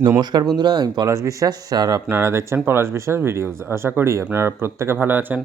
নমস্কার বন্ধুরা, আমি পলাশ বিশ্বাস আর আপনারা দেখছেন পলাশ বিশ্বাস ভিডিওস। আশা করি আপনারা প্রত্যেকে ভালো আছেন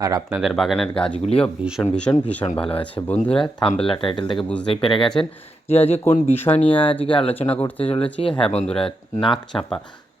আর আপনাদের বাগানের গাছগুলিও ভীষণ ভীষণ ভীষণ ভালো আছে। বন্ধুরা থাম্বেলা টাইটেল থেকে বুঝতেই পেরে গেছেন যে আজকে কোন বিষয় নিয়ে আজকে আলোচনা করতে চলেছি। হ্যাঁ বন্ধুরা নাক চাপা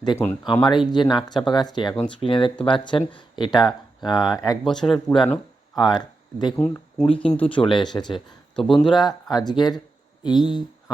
দেখুন, আমার এই যে নাক চাপা গাছটি এখন স্ক্রিনে দেখতে পাচ্ছেন, এটা এক বছরের পুরানো আর দেখুন কুড়ি কিন্তু চলে এসেছে। তো বন্ধুরা, আজকের এই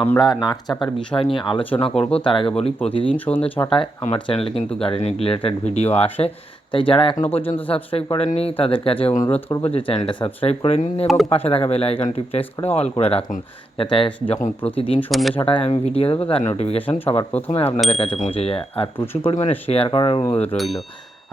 আমরা নাক চাপার বিষয় নিয়ে আলোচনা করব, তার আগে বলি প্রতিদিন সন্ধ্যে ছটায় আমার চ্যানেলে কিন্তু গার্ডেনিং রিলেটেড ভিডিও আসে। তাই যারা এখনও পর্যন্ত সাবস্ক্রাইব করেননি, তাদের কাছে অনুরোধ করব যে চ্যানেলটা সাবস্ক্রাইব করে নিন এবং পাশে থাকা বেল আইকনটি প্রেস করে অল করে রাখুন। যাতে যখন প্রতিদিন সন্ধ্যে ছটায় আমি ভিডিও দেবো, তার নোটিফিকেশান সবার প্রথমে আপনাদের কাছে পৌঁছে যায়। আর প্রচুর পরিমাণে শেয়ার করার অনুরোধ রইল।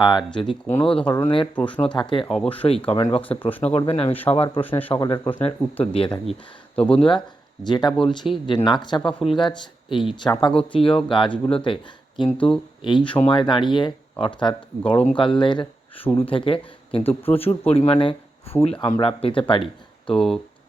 আর যদি কোনো ধরনের প্রশ্ন থাকে, অবশ্যই কমেন্ট বক্সে প্রশ্ন করবেন, আমি সবার প্রশ্নের, সকলের প্রশ্নের উত্তর দিয়ে থাকি। তো বন্ধুরা যেটা বলছি যে নাক চাপা ফুল গাছ, এই চাঁপা গোত্রীয় গাছগুলোতে কিন্তু এই সময় দাঁড়িয়ে, অর্থাৎ গরমকালের শুরু থেকে কিন্তু প্রচুর পরিমাণে ফুল আমরা পেতে পারি। তো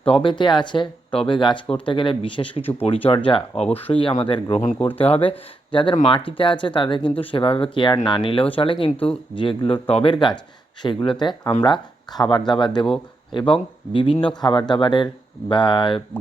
টবেতে আছে, টবে গাছ করতে গেলে বিশেষ কিছু পরিচর্যা অবশ্যই আমাদের গ্রহণ করতে হবে। যাদের মাটিতে আছে তাদের কিন্তু সেভাবে কেয়ার না নিলেও চলে, কিন্তু যেগুলো টবের গাছ, সেগুলোতে আমরা খাবার দাবার দেবো এবং বিভিন্ন খাবার দাবারের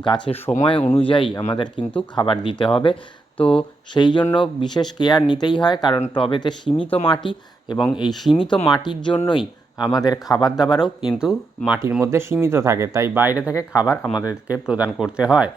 গাছের সময় অনুযায়ী আমাদের কিন্তু খাবার দিতে হবে। তো সেই জন্য বিশেষ কেয়ার নিতেই হয়, কারণ টবেতে সীমিত মাটি এবং এই সীমিত মাটির জন্যই আমাদের খাবার দাবারও কিন্তু মাটির মধ্যে সীমিত থাকে, তাই বাইরে থেকে খাবার আমাদেরকে প্রদান করতে হয়।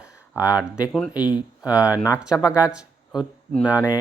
আর দেখুন এই নাকচাপা গাছ মানে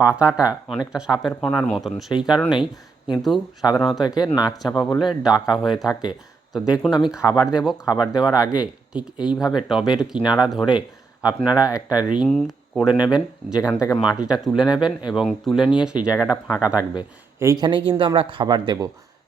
পাতাটা অনেকটা সাপের ফণার মতন, সেই কারণেই কিন্তু সাধারণত একে নাকচাপা বলে ডাকা হয়ে থাকে। তো দেখুন, আমি খাবার দেব। খাবার দেওয়ার আগে ঠিক এইভাবে টবের কিনারা ধরে আপনারা একটা রিং করে নেবেন, যেখান থেকে মাটিটা তুলে নেবেন এবং তুলে নিয়ে সেই জায়গাটা ফাঁকা থাকবে। এইখানেই কিন্তু আমরা খাবার দেব।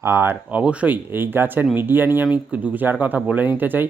আর অবশ্যই এই গাছের মিডিয়া নিয়ে আমি দু চার কথা বলে নিতে চাই।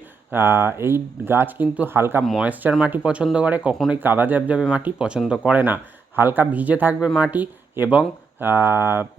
এই গাছ কিন্তু হালকা ময়েশ্চার মাটি পছন্দ করে, কখনোই কাদা জ্যাবজ্যাবে মাটি পছন্দ করে না। হালকা ভিজে থাকবে মাটি এবং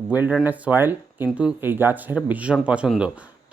ওয়েল ড্রেনের সয়েল কিন্তু এই গাছের ভীষণ পছন্দ।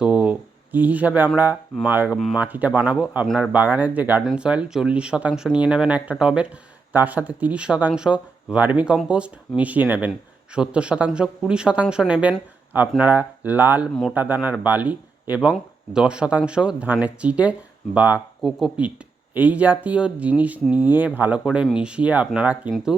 তো কী হিসাবে আমরা মাটিটা বানাবো? আপনার বাগানের যে গার্ডেন সয়েল চল্লিশ শতাংশ নিয়ে নেবেন একটা টবের, তার সাথে তিরিশ শতাংশ ভার্মি কম্পোস্ট মিশিয়ে নেবেন। সত্তর শতাংশ, কুড়ি শতাংশ নেবেন আপনারা লাল মোটা দানার বালি এবং দশ শতাংশ ধানের চিটে বা কোকোপিট এই জাতীয় জিনিস নিয়ে ভালো করে মিশিয়ে আপনারা কিন্তু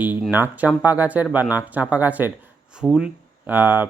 এই নাকচাম্পা গাছের বা নাকচাঁপা গাছের ফুল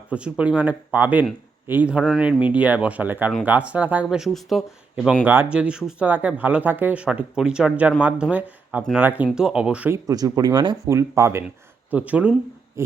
প্রচুর পরিমাণে পাবেন। এই ধরনের মিডিয়ায় বসালে। কারণ গাছটা থাকবে সুস্থ এবং গাছ যদি সুস্থ থাকে, ভালো থাকে, সঠিক পরিচর্যার মাধ্যমে আপনারা কিন্তু অবশ্যই প্রচুর পরিমাণে ফুল পাবেন। তো চলুন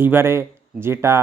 এইবারে যেটা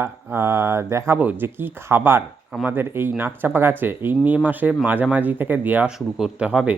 দেখাবো যে কি খাবার আমাদের এই নাকচাপা গাছে এই মে মাসে মাঝামাঝি থেকে দেওয়া শুরু করতে হবে।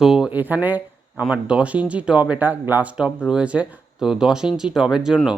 তো এখানে আমার দশ ইঞ্চি টব এটা, গ্লাস টব রয়েছে। তো দশ ইঞ্চি টবের জন্য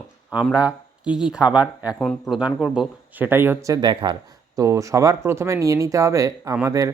আমরা কি কি খাবার এখন প্রদান করব সেটাই হচ্ছে দেখার। তো সবার প্রথমে নিয়ে নিতে হবে আমাদের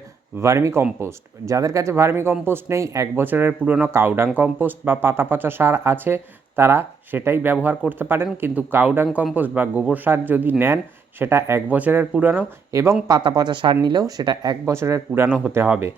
ভার্মি কম্পোস্ট যাদের কাছে ভার্মি কম্পোস্ট নেই, এক বছরের পুরনো কাউডাং কম্পোস্ট বা পাতা পচা সার আছে, তারা সেটাই ব্যবহার করতে পারেন। কিন্তু কাউডাং কম্পোস্ট বা গোবর সার যদি নেন, সেটা এক বছরের পুরানো এবং পাতা পচা সার নিলেও সেটা এক বছরের পুরানো হতে হবে।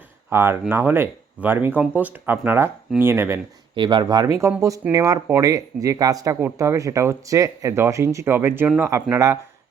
আর না হলে ভার্মি কম্পোস্ট আপনারা নিয়ে নেবেন। এবার ভার্মি কম্পোস্ট নেওয়ার পরে যে কাজটা করতে হবে, সেটা হচ্ছে দশ ইঞ্চি টবের জন্য আপনারা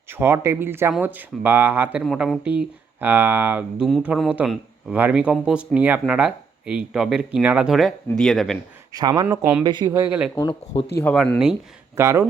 ছ টেবিল চামচ বা হাতের মোটামুটি আহ, দু মুঠোর মতন ভার্মি কম্পোস্ট নিয়ে আপনারা এই টবের কিনারা ধরে দিয়ে দেবেন। সামান্য কম বেশি হয়ে গেলে কোনো ক্ষতি হবার নেই কারণ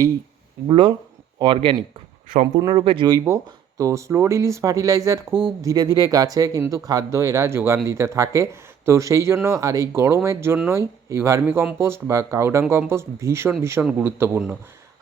এইগুলো অর্গ্যানিক। সম্পূর্ণরূপে জৈব। তো স্লো রিলিজ ফার্টিলাইজার খুব ধীরে ধীরে গাছে কিন্তু খাদ্য এরা যোগান দিতে থাকে। তো সেই জন্য আর এই গরমের জন্যই এই ভার্মি কম্পোস্ট বা কাউডাং কম্পোস্ট ভীষণ ভীষণ গুরুত্বপূর্ণ।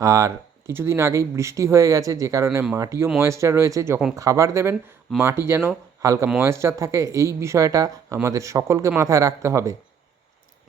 আর কিছুদিন আগেই বৃষ্টি হয়ে গেছে, যে কারণে মাটিও ময়েশ্চার রয়েছে। যখন খাবার দেবেন, মাটি যেন হালকা ময়েশ্চার থাকে, এই বিষয়টা আমাদের সকলকে মাথায় রাখতে হবে।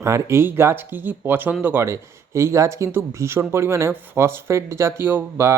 আর এই গাছ কি কি পছন্দ করে? এই গাছ কিন্তু ভীষণ পরিমাণে ফসফেট জাতীয় বা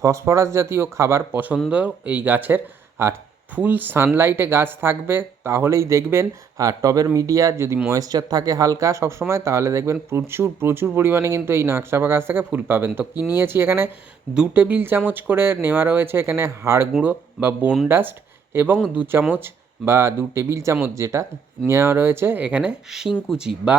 ফসফরাস জাতীয় খাবার পছন্দ এই গাছের। আর ফুল সানলাইটে গাছ থাকবে, তাহলেই দেখবেন আর টবের মিডিয়া যদি ময়েশ্চার থাকে হালকা সবসময়, তাহলে দেখবেন প্রচুর প্রচুর পরিমাণে কিন্তু এই নাকশাপা গাছ থেকে ফুল পাবেন। তো কী নিয়েছি এখানে? দু টেবিল চামচ করে নেওয়া রয়েছে এখানে হাড় গুঁড়ো বা বোন ডাস্ট এবং দু চামচ বা দু টেবিল চামচ যেটা নেওয়া রয়েছে এখানে শিংকুচি বা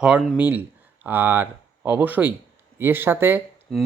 হর্ন মিল আর অবশ্যই এর সাথে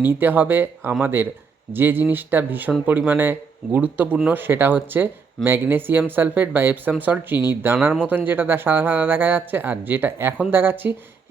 নিতে হবে আমাদের যে জিনিসটা ভীষণ পরিমাণে গুরুত্বপূর্ণ সেটা হচ্ছে ম্যাগনেসিয়াম সালফেট বা এপসাম সল্ট চিনির দানার মতন যেটা সাদা সাদা দেখা যাচ্ছে। আর যেটা এখন দেখাচ্ছি,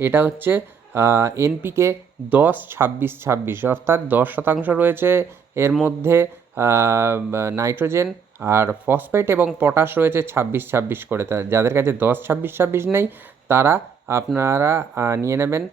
এটা হচ্ছে এনপিকে দশ ছাব্বিশ ছাব্বিশ, অর্থাৎ দশ শতাংশ রয়েছে। এর মধ্যে নাইট্রোজেন আর ফসফেট এবং পটাশ রয়েছে ছাব্বিশ ছাব্বিশ করে। যাদের কাছে দশ ছাব্বিশ ছাব্বিশ নেই, তারা আপনারা নিয়ে নেবেন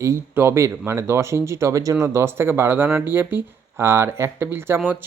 এই টবের মানে দশ ইঞ্চি টবের জন্য দশ থেকে বারো দানা ডিএপি আর এক টেবিল চামচ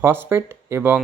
ফসফেট এবং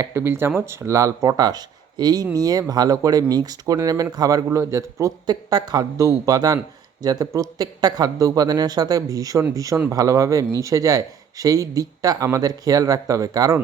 এক টেবিল চামচ, লাল পটাশ। এই নিয়ে ভালো করে মিক্সড করে নেবেন খাবারগুলো, যাতে প্রত্যেকটা খাদ্য উপাদান, যাতে প্রত্যেকটা খাদ্য উপাদানের সাথে ভীষণ ভীষণ ভালোভাবে মিশে যায়, সেই দিকটা আমাদের খেয়াল রাখতে হবে। কারণ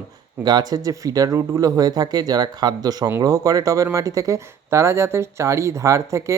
গাছের যে ফিডার রুটগুলো হয়ে থাকে, যারা খাদ্য সংগ্রহ করে টবের মাটি থেকে, তারা যাতে চারিধার থেকে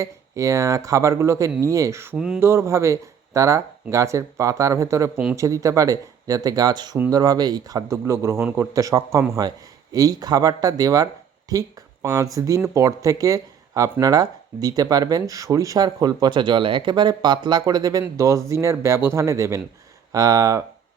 খাবারগুলোকে নিয়ে সুন্দরভাবে তারা গাছের পাতার ভেতরে পৌঁছে দিতে পারে, যাতে গাছ সুন্দরভাবে এই খাদ্যগুলো গ্রহণ করতে সক্ষম হয়। এই খাবারটা দেওয়ার ঠিক পাঁচ দিন পর থেকে আপনারা দিতে পারবেন সরিষার খোল পচা জল। একেবারে পাতলা করে দেবেন, দশ দিনের ব্যবধানে দেবেন।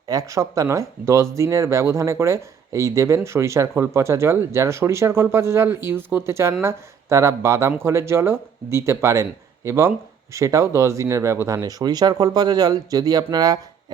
এক সপ্তাহ নয়, দশ দিনের ব্যবধানে করে এই দেবেন সরিষার খোল পচা জল। যারা সরিষার খোল পচা জল ইউজ করতে চান না, তারা বাদাম খোলের জলও দিতে পারেন এবং সেটাও দশ দিনের ব্যবধানে। সরিষার খোল পচা জল যদি আপনারা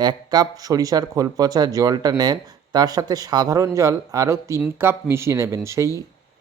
এক কাপ সরিষার খোল পচা জলটা নেন তার সাথে সাধারণ জল আরও তিন কাপ মিশিয়ে নেবেন সেই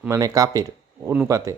মানে কাপের অনুপাতে।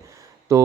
তো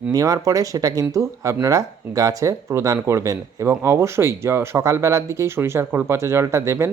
নেওয়ার পরে সেটা কিন্তু আপনারা গাছে প্রদান করবেন এবং অবশ্যই সকালবেলার দিকেই সরিষার খোল পচা জলটা দেবেন।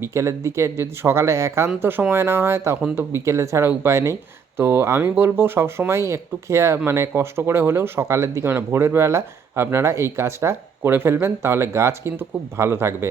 বিকেলের দিকে যদি সকালে একান্ত সময় না হয় তখন তো বিকেলে ছাড়া উপায় নেই। তো আমি বলব সবসময় একটু খেয়া মানে কষ্ট করে হলেও সকালের দিকে মানে ভোরের বেলা আপনারা এই কাজটা করে ফেলবেন, তাহলে গাছ কিন্তু খুব ভালো থাকবে।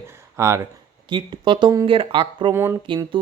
আর কীটপতঙ্গের আক্রমণ কিন্তু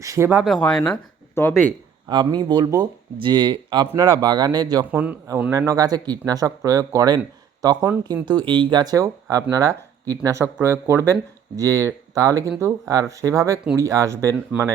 সেভাবে হয় না। তবে আমি বলব যে আপনারা বাগানে যখন অন্যান্য গাছে কীটনাশক প্রয়োগ করেন, তখন কিন্তু এই গাছেও আপনারা কীটনাশক প্রয়োগ করবেন যে তাহলে কিন্তু আর সেভাবে কুঁড়ি আসবেন মানে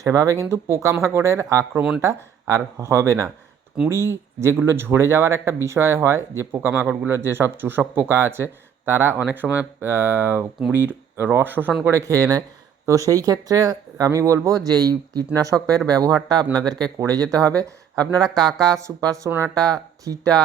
সেভাবে কিন্তু পোকামাকড়ের আক্রমণটা আর হবে না। কুঁড়ি যেগুলো ঝরে যাওয়ার একটা বিষয় হয়, যে পোকামাকড়গুলোর যেসব চূষক পোকা আছে তারা অনেক সময় কুঁড়ির রস শোষণ করে খেয়ে নেয়। তো সেই ক্ষেত্রে আমি বলব যে এই কীটনাশকের ব্যবহারটা আপনাদেরকে করে যেতে হবে। আপনারা কাকা, সুপার সোনাটা, থিটা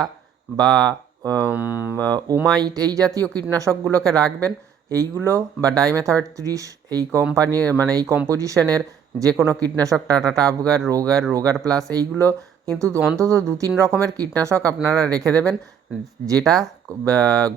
বা ওমাইট এই জাতীয় কীটনাশকগুলোকে রাখবেন। এইগুলো বা ডাইমেথাইড ত্রিশ এই কোম্পানি মানে এই কম্পোজিশনের যে কোনো কীটনাশক, টাটা টাবগার রোগার রোগার প্লাস এইগুলো কিন্তু অন্তত দু তিন রকমের কীটনাশক আপনারা রেখে দেবেন। যেটা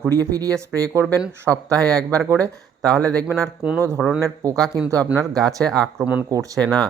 ঘুরিয়ে ফিরিয়ে স্প্রে করবেন সপ্তাহে একবার করে, তাহলে দেখবেন আর কোনো ধরনের পোকা কিন্তু আপনার গাছে আক্রমণ করছে না।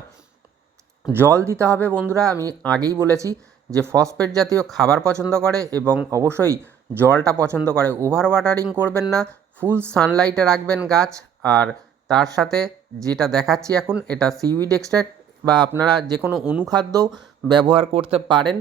জল দিতে হবে বন্ধুরা, আমি আগেই বলেছি যে ফসফেট জাতীয় খাবার পছন্দ করে এবং অবশ্যই জলটা পছন্দ করে। ওভার ওয়াটারিং করবেন না ফুল সানলাইটে রাখবেন গাছ। আর তার সাথে যেটা দেখাচ্ছি এখন, এটা সিউইড এক্সট্রাক্ট বা আপনারা যে কোনো অনুখাদ্য ব্যবহার করতে পারেন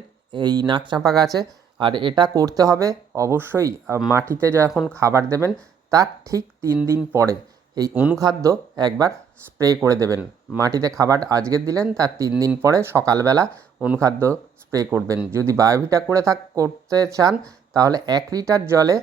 এই নাকচাঁপা গাছে। আর এটা করতে হবে অবশ্যই মাটিতে যখন খাবার দেবেন, তার ঠিক তিন দিন পরে। এই অনুখাদ্য একবার স্প্রে করে দেবেন। মাটিতে খাবার আজকে দিলেন, তার তিন দিন পরে সকালবেলা অনুখাদ্য স্প্রে করবেন। যদি বায়োভিটা করে থাক, করতে চান, তাহলে এক লিটার জলে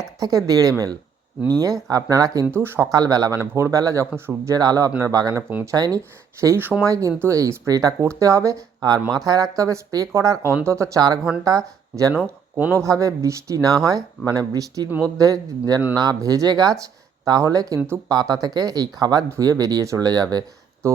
এক থেকে দেড় এমএল নিয়ে আপনারা কিন্তু সকালবেলা মানে ভোরবেলা যখন সূর্যের আলো আপনার বাগানে পৌঁছায়নি, সেই সময় কিন্তু এই স্প্রেটা করতে হবে। আর মাথায় রাখতে হবে, স্প্রে করার অন্তত চার ঘণ্টা যেন কোনোভাবে বৃষ্টি না হয় মানে বৃষ্টির মধ্যে যেন না ভেজে গাছ, তাহলে কিন্তু পাতা থেকে এই খাবার ধুয়ে বেরিয়ে চলে যাবে। তো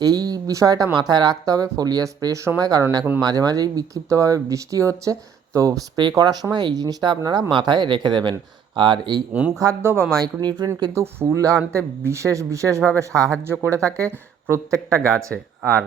এই বিষয়টা মাথায় রাখতে হবে ফোলিয়া স্প্রের সময়, কারণ এখন মাঝে মাঝেই বিক্ষিপ্তভাবে বৃষ্টি হচ্ছে। তো স্প্রে করার সময় এই জিনিসটা আপনারা মাথায় রেখে দেবেন। আর এই অনুখাদ্য বা মাইক্রোনিউট্রিয়েন্ট কিন্তু ফুল আনতে বিশেষ, বিশেষভাবে সাহায্য করে থাকে প্রত্যেকটা গাছে। আর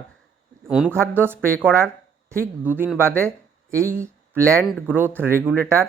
অনুখাদ্য স্প্রে করার ঠিক দুদিন বাদে এই প্ল্যান্ট গ্রোথ রেগুলেটর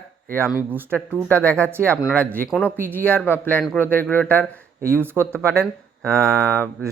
আমি বুস্টার টুটা দেখাচ্ছি। আপনারা যে কোনো পিজিআর বা প্ল্যান্ট গ্রোথ রেগুলেটর ইউজ করতে পারেন।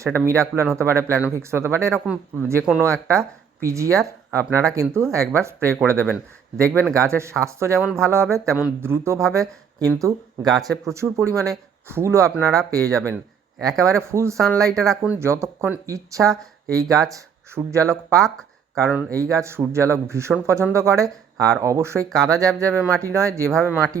সেটা মিরাকুলান হতে পারে প্ল্যানোফিক্স হতে পারে, এরকম যে কোনো একটা পিজিআর আপনারা কিন্তু একবার স্প্রে করে দেবেন। দেখবেন গাছের স্বাস্থ্য যেমন ভালো হবে, তেমন দ্রুতভাবে কিন্তু গাছে প্রচুর পরিমাণে ফুলও আপনারা পেয়ে যাবেন। একেবারে ফুল সানলাইটে রাখুন, যতক্ষণ ইচ্ছা এই গাছ সূর্যালোক পাক, কারণ এই গাছ সূর্যালোক ভীষণ পছন্দ করে। আর অবশ্যই কাদা জ্যাবজ্যাবে মাটি নয়, যেভাবে মাটি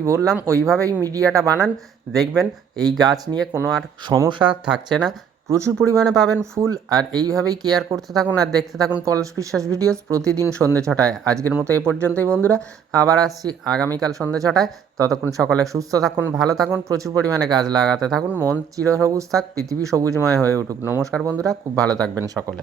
বললাম, ওইভাবেই মিডিয়াটা বানান। দেখবেন এই গাছ নিয়ে কোনো আর সমস্যা থাকছে না। প্রচুর পরিমাণে পাবেন ফুল, আর এইভাবেই কেয়ার করতে থাকুন আর দেখতে থাকুন পলাশ বিশ্বাস ভিডিওস প্রতিদিন সন্ধ্যে ছটায়। আজকের মতো এ পর্যন্তই বন্ধুরা, আবার আসছি আগামীকাল সন্ধ্যে ছটায়। ততক্ষণ সকলে সুস্থ থাকুন, ভালো থাকুন, প্রচুর পরিমাণে গাছ লাগাতে থাকুন, মন চিরসবুজ থাক, পৃথিবী সবুজময় হয়ে উঠুক। নমস্কার বন্ধুরা, খুব ভালো থাকবেন সকলে।